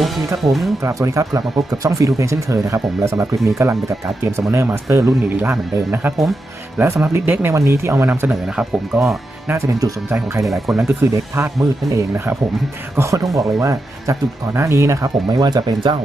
อเคครับผมกลับสวัสดีครับ กลับมาพบกับช่องฟรีทูเพนเช่นเคยนะครับผม และสำหรับคลิปนี้ก็รันไปกับการ์ดเกม Summoner Master รุ่นนิริล่าเหมือนเดิมนะครับผม และสำหรับลิทเด็กในวันนี้ที่เอามานำเสนอนะครับผมก็น่าจะเป็นจุดสนใจของใครหลายๆคนนั่นก็คือเด็กธาดมืดนั่นเองนะครับผม ก็ต้องบอกเลยว่าจากจุดก่อนหน้านี้นะครับผมไม่ว่าจะเป็นเจ้า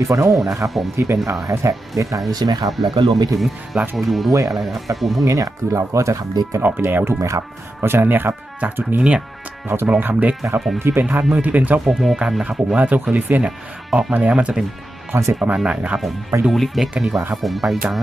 อีฟอนโนนะครับผมที่เป็นแฮชแท็กเดทไนใช่ไหมครับ แล้วก็รวมไปถึงราโชยูด้วยอะไรนะครับตระกูลพวกนี้เนี่ยคือเราก็จะทำเด็กกันออกไปแล้วถูกไหมครับ เพราะฉะนั้นเนี่ยครับจากจุดนี้เนี่ยเราจะมาลองทำเด็กนะครับผมที่เป็นธาตุมืดที่เป็นเจ้าโปรโมกันนะครับผมว่าเจ้าเคอริเซียนเนี่ยออกมาแล้วมันจะเป็นคอนเซ็ปต์ประมาณไหนนะครับผมไปดูลิกเด็กกันดีกว่าครับผมไปจ้า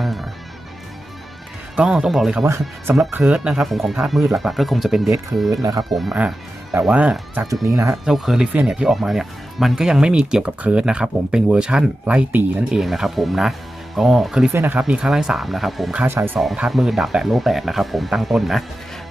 ก็ต้องบอกเลยครับว่าสำหรับเคิร์ดนะครับผมของธาตุมืดหลักๆ ก็คงจะเป็นเดดเคิร์ดนะครับผมอ่าแต่ว่าจากจุดนี้นะฮะเจ้าเคิร์ดลิเฟียนเนี่ยที่ออกมาเนี่ยมันก็ยังไม่มีเกี่ยวกับเคิร์ดนะครับผมเป็นเวอร์ชั่นไล่ตีนั่นเองนะครับผมนะก็เคิร์ดลิเฟียนนะครับมีค่าไล่3นะครับผมค่าชาย2ธาตุมืดดาบแปดโล่แปดนะครับผมตั้งต้นนะ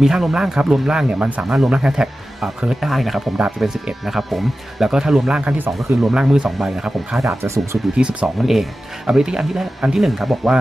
มีท่ารวมล่างครับรวมล่างเนี่ยมันสามารถรวมล่างแฮชแท็กเคิร์ดได้นะครับผมดาบจะเป็น 11 นะครับผมแล้วก็ถ้ารวมล่างขั้นที่ 2 ก็คือรวมล่างมือ2ใบนะครับผมค่าดาบจะสูงสุดอยู่ที่ 12 นั่นเอง ability อันที่แรกอันที่หนึ่งครับบอกว่า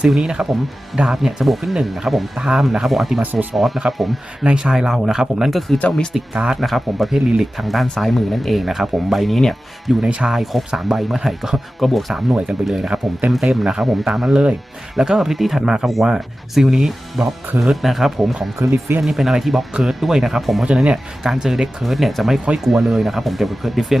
ซิลนี้นะครับผมดาบเนี่ยจะบวกขึ้นหนึ่งนะครับผมตามนะครับผมอัติมาโซซอสนะครับผมในชายเรานะครับผมนั่นก็คือเจ้ามิสติกการ์ดนะครับผมประเภทลีลิกทางด้านซ้ายมือนั่นเองนะครับผมใบนี้เนี่ยอยู่ในชายครบ 3 ใบเมื่อไหร่ก็ก็บวก 3 หน่วยกันไปเลยนะครับผมเต็มๆนะครับผมตามนั้นเลย แล้วก็ ability ถัดมาครับว่าซิลนี้บล็อกเคิร์ดนะครับผมของเคิร์ดลิเฟียนนี่เป็นอะไรที่บล็อกเคิร์ดด้วยนะครับผมเพราะฉะนั้นเนี่ยการเจอเด็กเคิร์ดเนี่ยจะไม่ค่อยกลัวเลยนะครับผมเกี่เคิร์ดลิเฟียน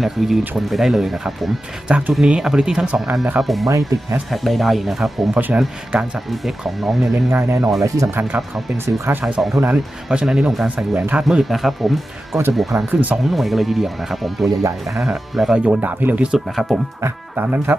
เนี่ยคือยืนชนไปได้เลยนะครับผมจากจุดนี้ ability ทั้ง 2 อันนะครับผมไม่ติดแฮชแท็กใดๆนะครับผมเพราะฉะนั้นการจัดอีเด็กของน้องเนี่ยเล่นง่ายแน่นอนและที่สำคัญครับเขาเป็นซิลค่าชาย 2 เท่านั้น เพราะฉะนั้นในเรื่องของการใส่แหวนธาตุมืดนะครับผมก็จะบวกพลังขึ้น 2 หน่วยกันเลยทีเดียวนะครับผมตัวใหญ่ๆนะฮะแล้วก็โยนดาบให้เร็วที่สุดนะครับผมอะตามนั้นครับ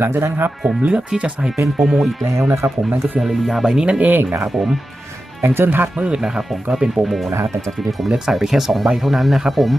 หลังจากนั้นครับผมเลือกที่จะใส่เป็นโปรโมอีกแล้วนะครับผมนั่นก็คืออารียาใบนี้นั่นเองนะครับผม แองเจิลธาตุมืดนะครับผมก็เป็นโปรโมนะฮะแต่จากจุดนี้ผมเลือกใส่ไปแค่ 2 ใบเท่านั้นนะครับผม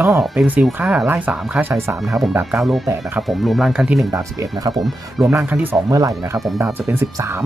ก็เป็นซิลค่าไล่3ค่าชาย3นะครับผมดาบ9โล8นะครับผมรวมร่างขั้นที่ 1 ดาบ 11นะครับผมรวมร่างขั้นที่ 2 เมื่อไหร่นะครับผมดาบจะเป็น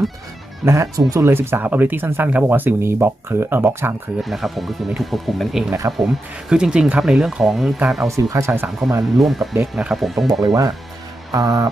13นะฮะสูงสุดเลย 13 ability สั้นๆ ครับ บอกว่าซิลนี้บล็อกเคิร์ดเอ่อบล็อกชามเคิร์ดนะครับผมก็คือไม่ถูกควบคุมนั่นเองนะครับผม คือจริง ๆ ครับ ในเรื่องของการเอาซิลค่าชาย 3 เข้ามาร่วมกับเด็กนะครับผมต้องบอกเลยว่า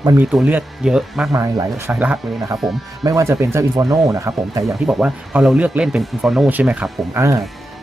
มันมีตัวเลือกเยอะมากมายหลายสายลากเลยนะครับผมไม่ว่าจะเป็นเจ้าอินฟอนโนนะครับผมแต่อย่างที่บอกว่าพอเราเลือกเล่นเป็นอินฟอนโนใช่ไหมครับผมอ่า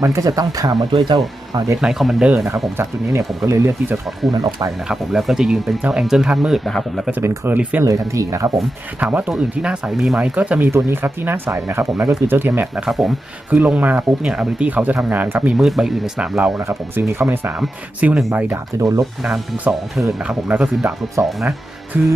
มันก็จะต้องทำมาด้วยเจ้าเดดไนท์คอมมานเดอร์นะครับผมจากจุดนี้เนี่ยผมก็เลยเลือกที่จะถอดคู่นั้นออกไปนะครับผมแล้วก็จะยืนเป็นเจ้าแองเจิลท่านมืดนะครับผมแล้วก็จะเป็นเคอร์ลิเฟียนเลยทันทีนะครับผมถามว่าตัวอื่นที่น่าใส่มีไหมก็จะมีตัวนี้ครับที่น่าใส่นะครับผมนั่นก็คือเจ้าเทียมแมทนะครับผมคือลงมาปุ๊บเนี่ยอับิลิตี้เขาจะทำงานครับมีมืดใบอื่นในสนามเรานะครับผมซิลนี้เข้ามาในสนามซิลหนึ่งใบดาบจะโดนลบนานถึง2เทิร์นนะครับผมนั่นก็คือดาบลบสองนะคือ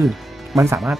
มันสามารถ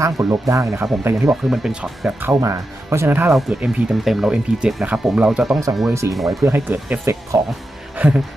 สร้างผลลบได้นะครับผมแต่อย่างที่บอกคือมันเป็นช็อตแบบเข้ามา เพราะฉะนั้นถ้าเราเกิด MP เต็มๆเรา MP 7 นะครับผมเราจะต้องสังเวย4หน่วยเพื่อให้เกิดเอฟเฟกต์ของ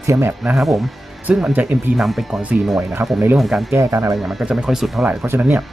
เทียแมปนะครับผมซึ่งมันจะ MP นำไปก่อน 4 หน่วยนะครับผมในเรื่องของการแก้การอะไรเนี่ยมันก็จะไม่ค่อยสุดเท่าไหร่เพราะฉะนั้นเนี่ย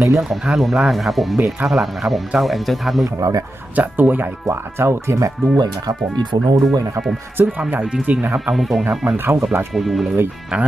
ในเรื่องของท่ารวมล่างนะครับผมเบรกค่าพลังนะครับผมเจ้าแองเจิลท่ามือของเราเนี่ยจะตัวใหญ่กว่าเจ้าเทียแมปด้วยนะครับผมอินโฟโนด้วยนะครับผมซึ่งความใหญ่จริงๆนะครับเอาตรงๆครับมันเท่ากับราโชยูเลยอ่า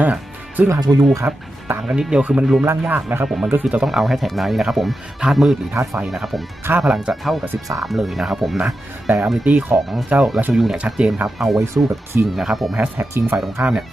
ซึ่งราโชยูครับต่างกันนิดเดียวคือมันรวมร่างยากนะครับผมมันก็คือจะต้องเอาแฮชแท็กไนท์นะครับผมธาตุมืดหรือธาตุไฟนะครับผมค่าพลังจะเท่ากับ 13 เลยนะครับผมนะแต่อัมบิตี้ของเจ้าราชยูเนี่ยชัดเจนครับเอาไว้สู้กับคิงนะครับผมแฮชแท็กคิงฝ่ายตรงข้ามเนี่ย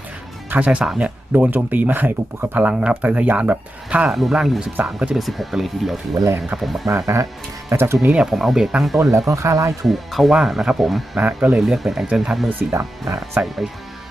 ค่าชาย3เนี่ยโดนโจมตีมื่อไหร่ปุ๊บพลังนะครับทะยานแบบถ้ารวมร่างอยู่ 13 ก็จะเป็น 16 กันเลยทีเดียวถือว่าแรงครับผมมากๆนะฮะแต่จากจุดนี้เนี่ยผมเอาเบสตั้งต้นแล้วก็ค่าไล่ถูกเข้าว่านะครับผมนะฮะก็เลยเลือกเป็นแองเจิลธาตุมืดสีดำนะฮะใส่ไป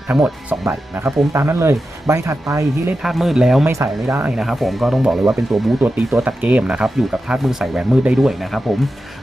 ทั้งหมด 2 ใบนะครับผมตามนั้นเลย ใบถัดไปที่เล่นธาตุมืดแล้วไม่ใส่ไม่ได้นะครับผมก็ต้องบอกเลยว่าเป็นตัวบูตัวตีตัวตัดเกมนะครับอยู่กับธาตุมืดใส่แหวนมืดได้ด้วยนะครับผม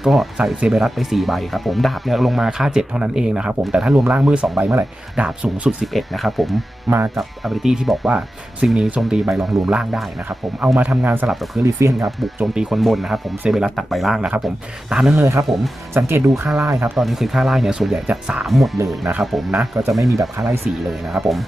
ก็ใส่เซเบรัสไป 4 ใบครับผมดาบเนี่ยลงมาค่า 7 เท่านั้นเองนะครับผมแต่ถ้ารวมล่างมืด2ใบเมื่อไหร่ดาบสูงสุด 11 นะครับผมมากับ ability ที่บอกว่าสิ่งนี้โจมตีใบรองรวมล่างได้นะครับผมเอามาทำงานสลับกับเคอร์ลิเฟียนครับบุกโจมตีคนบนนะครับผมเซเบรัสตัดใบล่างนะครับผมตามนั้นเลยครับผมสังเกตดูค่าไล่ครับตอนนี้คือค่าไล่เนี่ยส่วนใหญ่จะ 3 หมดเลยนะครับผมนะก็จะไม่มีแบบค่าไล่4เลยนะครับผม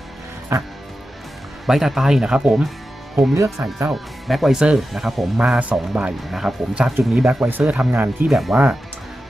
ใบต่อไปนะครับผมผมเลือกใส่เจ้าแบ็กไวเซอร์นะครับผมมา 2 ใบนะครับผมจากจุดนี้แบ็กไวเซอร์ทำงานที่แบบว่า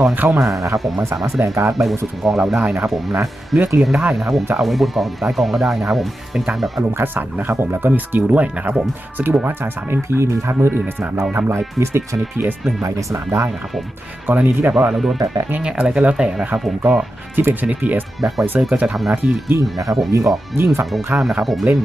ตอนเข้ามานะครับผมมันสามารถแสดงการ์ดใบบนสุดของกองเราได้นะครับผมนะเลือกเรียงได้นะครับผมจะเอาไว้บนกองหรือใต้กองก็ได้นะครับผมเป็นการแบบอารมณ์คัดสรรนะครับผมแล้วก็มีสกิลด้วยนะครับผมสกิลบอกว่าจ่าย 3 MP มีธาตุมืดอื่นในสนามเราทำลายมิสติกชนิด PS 1ใบในสนามได้นะครับผมกรณีที่แบบว่าเราโดนแปะๆแง่ๆอะไรก็แล้วแต่นะครับผมก็ที่เป็นชนิด PS Back w i s e r ก็จะทำหน้าที่ยิ่งนะครับผมยิงออกยิ่งฝั่งตรงข้ามนะครับผมเล่น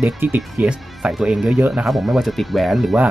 เด็กที่ติด PS ใส่ตัวเองเยอะๆนะครับผมไม่ว่าจะติดแหวนหรือว่า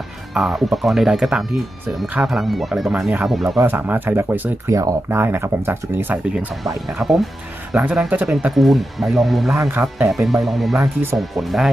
อุปกรณ์ใดๆก็ตามที่เสริมค่าพลังบวกอะไรประมาณนี้ครับผมเราก็สามารถใช้แบ็บ็กไวเซอร์เคลียร์ออกได้นะครับผมจากจุดนี้ใส่ไปเพียง2ใบนะครับผมหลังจากนั้นก็จะเป็นตระกูลใบรองรวมร่างครับแต่เป็นใบรองรวมร่างที่ส่งผลได้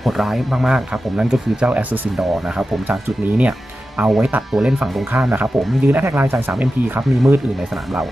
โหดร้ายมากๆครับผมนั่นก็คือเจ้า Assassin Door นะครับผมจากจุดนี้เนี่ยเอาไว้ตัดตัวเล่นฝั่งตรงข้ามนะครับผมยืนแอตแทกไลน์จ่าย3 MP ครับมีมืดอื่นในสนามเรา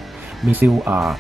มีซิลอ่า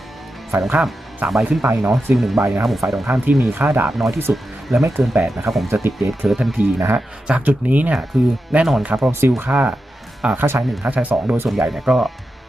ฝ่ายตรงข้ามสามใบขึ้นไปเนาะซิลหนึ่งใบนะครับผมฝ่ายตรงข้ามที่มีค่าดาบน้อยที่สุด และไม่เกิน 8 นะครับผมจะติดเดทเคิร์ทันทีนะฮะจากจุดนี้เนี่ยคือแน่นอนครับเราซิลค่าค่าใช้1ค่าใช้2 โดยส่วนใหญ่เนี่ยก็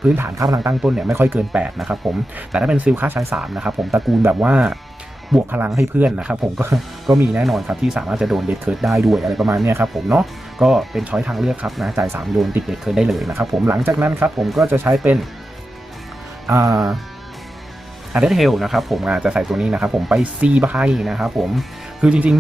พื้นฐานค่าพลังตั้งต้นเนี่ยไม่ค่อยเกิน 8 นะครับผม แต่ถ้าเป็นซิลค่าใช้3นะครับผมตระกูลแบบว่าบวกพลังให้เพื่อนนะครับผมก็ก็มีแน่นอนครับที่สามารถจะโดนเดทเคิร์ดได้ด้วยอะไรประมาณนี้ครับผมเนาะก็เป็นช้อยทางเลือกครับนะจ่าย3โดนติดเดทเคิร์ดได้เลยนะครับผมหลังจากนั้นครับผมก็จะใช้เป็นอ่าอันเดอร์เทลนะครับผมอาจจะใส่ตัวนี้นะครับผมไปซีบายนะครับผมคือจริง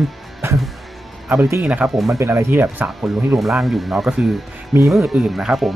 ๆ ability นะครับผมมันเป็นอะไรที่แบบสาบคนรู้ให้รวมร่างอยู่เนาะก็คือมีมืออื่นๆนะครับผม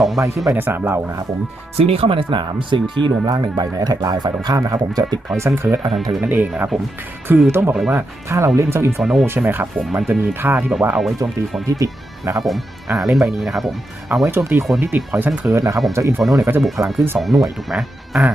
สองใบขึ้นไปในสนามเรานะครับผมซิลนี้เข้ามาในสนามซิลที่รวมร่างหนึ่งใบใน attack line ฝ่ายตรงข้ามนะครับผมจะติด poison curse อันเทอร์นั่นเองนะครับผมคือต้องบอกเลยว่าถ้าเราเล่นเจ้า inferno ใช่ไหมครับผมมันจะมีท่าที่แบบว่าเอาไว้โจมตีคนที่ติดนะครับผมอ่าเล่นใบนี้นะครับผมเอาไว้โจมตีคนที่ติด poison curse นะครับผมเจ้า inferno เนี่ยก็จะบุกพลังขึ้นสองหน่วยถูกไหมอ่า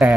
แต่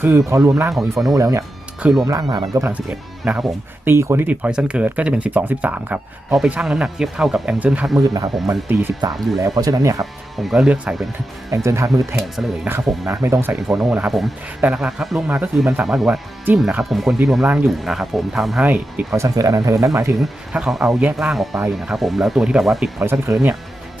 คือพอรวมร่างของ Inferno แล้วเนี่ย คือรวมร่างมามันก็พลัง 11 นะครับผม ตีคนที่ติด Poison Curse ก็จะเป็น 12 13 ครับ พอไปชั่งน้ำหนักเทียบเท่ากับ Angel ธาตุมืดนะครับผมมันตี 13 อยู่แล้ว เพราะฉะนั้นเนี่ยครับผมก็เลือกใส่เป็น Angel ธาตุมืดแทนซะเลยนะครับผมนะไม่ต้องใส่ Inferno นะครับผมแต่หลักๆครับลงมาก็คือมันสามารถบอกว่าจิ้มนะครับผมคนที่รวมร่างอยู่นะครับผมทำให้ติด Poison Curse อันนั้นเทินั่นหมายถึง ถ้าเขาเอาแยกร่างออกไปนะครับผมแล้วตัวที่แบบว่าติด Poison Curse เนี่ยจ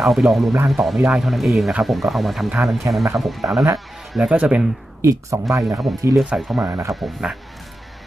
ะเอาไปลองรวมร่างต่อไม่ได้เท่านั้นเองนะครับผมก็เอามาทำท่านั้นแค่นั้นนะครับผมตามนั้นฮะแล้วก็จะเป็นอีก 2 ใบนะครับผมที่เลือกใส่เข้ามานะครับผมนะ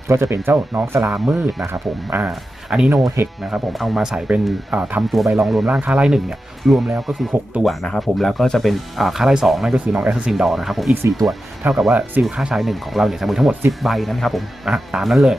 ก็จะเป็นเจ้าน้องสลามมืดนะครับผมอ่าอันนี้โนเทคนะครับผมเอามาใส่เป็นอ่าทำตัวใบรองรวมร่างค่าไล่หนึ่งเนี่ยรวมแล้วก็คือ 6 ตัวนะครับผมแล้วก็จะเป็นค่าไล่สองนั่นก็คือน้องแอสซินดอร์นะครับผมอีก 4 ตัว เท่ากับว่าซิลค่าใช้หนึ่งของเราเนี่ยจะมีทั้งหมด 10 ใบนะครับผมอะตามนั้นเลย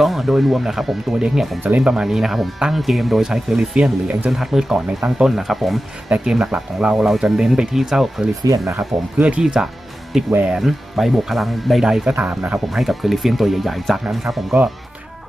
ก็โดยรวมนะครับผมตัวเด็กเนี่ยผมจะเล่นประมาณนี้นะครับผมตั้งเกมโดยใช้เคอร์ลิเฟียนหรือแองเจิลทัตมืดก่อนในตั้งต้นนะครับผมแต่เกมหลักๆของเราเราจะเน้นไปที่เจ้าเคอร์ลิเฟียนนะครับผมเพื่อที่จะ ติดแหวน ใบบวกพลังใด ๆ ก็ตามนะครับผมให้กับเคอร์ลิเฟียนตัวใหญ่ๆ จากนั้นครับผมก็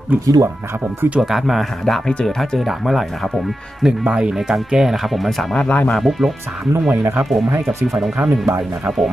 อยู่ที่ดวงนะครับผมคือจัวการ์ดมาหาดาบให้เจอถ้าเจอดาบเมื่อไหร่นะครับผมหนึ่งใบในการแก้นะครับผมมันสามารถไล่มาปุ๊บลบสามหน่วยนะครับผมให้กับซิลฝ่ายตรงข้ามหนึ่งใบนะครับผม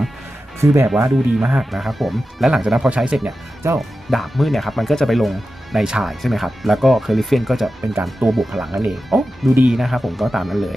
คือแบบว่าดูดีมากนะครับผม และหลังจากนั้นพอใช้เสร็จเนี่ยเจ้าดาบมืดเนี่ยครับมันก็จะไปลงในชายใช่ไหมครับ แล้วก็เคอร์ลิเฟียนก็จะเป็นการตัวบวกพลังนั่นเองโอ้ดูดีนะครับผมก็ตามนั้นเลย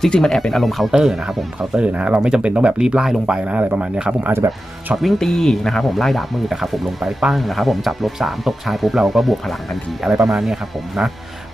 จริงๆ มันแอบเป็นอารมณ์เคาน์เตอร์นะครับผมเคาน์เตอร์นะ เราไม่จำเป็นต้องแบบรีบไล่ลงไปนะอะไรประมาณนี้ครับผมอาจจะแบบช็อตวิ่งตีนะครับผมไล่ดาบมืดนะครับผมลงไปปั้งนะครับผมจับลบสามตกชายปุ๊บเราก็บวกพลังทันทีอะไรประมาณนี้ครับผมนะ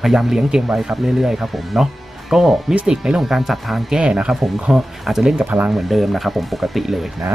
พยายามเลี้ยงเกมไว้ครับเรื่อยๆครับผมเนาะก็มิสติกในเรื่องของการจัดทางแก้นะครับผมก็อาจจะเล่นกับพลังเหมือนเดิมนะครับผมปกติเลยนะ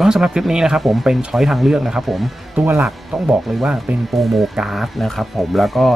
ก็สำหรับคลิปนี้นะครับผมเป็นช้อยทางเลือกนะครับผมตัวหลักต้องบอกเลยว่าเป็นโปรโมการ์ดนะครับผมแล้วก็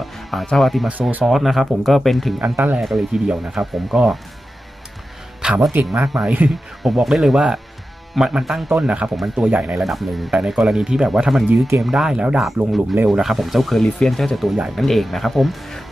เจ้าอาติมาโซซอสนะครับผมก็เป็นถึงอันต้าแลกันเลยทีเดียวนะครับผมก็ถามว่าเก่งมากไหม ผมบอกได้เลยว่า มันมันตั้งต้นนะครับผมมันตัวใหญ่ในระดับหนึ่งแต่ในกรณีที่แบบว่าถ้ามันยื้อเกมได้แล้วดาบลงหลุมเร็วนะครับผมเจ้าเคอร์ลิเฟียนก็จะตัวใหญ่นั่นเองนะครับผม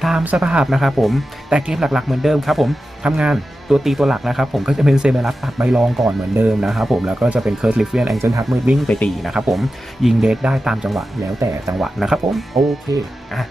ตามสภาพนะครับผมแต่เกมหลักๆเหมือนเดิมครับผมทำงานตัวตีตัวหลักนะครับผมก็จะเป็นเซเบรัสตัดใบรองก่อนเหมือนเดิมนะครับผมแล้วก็จะเป็นเคิร์ลิฟเฟียนแองเจิลทัตมือวิ่งไปตีนะครับผมยิงเดทได้ตามจังหวะแล้วแต่จังหวะนะครับผมโอเคอะ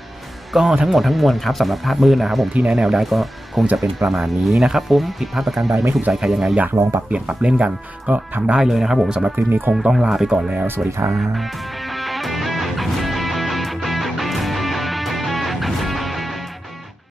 ก็ทั้งหมดทั้งมวลครับสำหรับภาพมืดนะครับผมที่แนะแนวได้ก็ คงจะเป็นประมาณนี้นะครับผมผิดพลาดประการใดไม่ถูกใจใครยังไงอยากลองปรับเปลี่ยนปรับเล่นกัน ก็ทำได้เลยนะครับผมสำหรับคลิปนี้คงต้องลาไปก่อนแล้ว สวัสดีครับ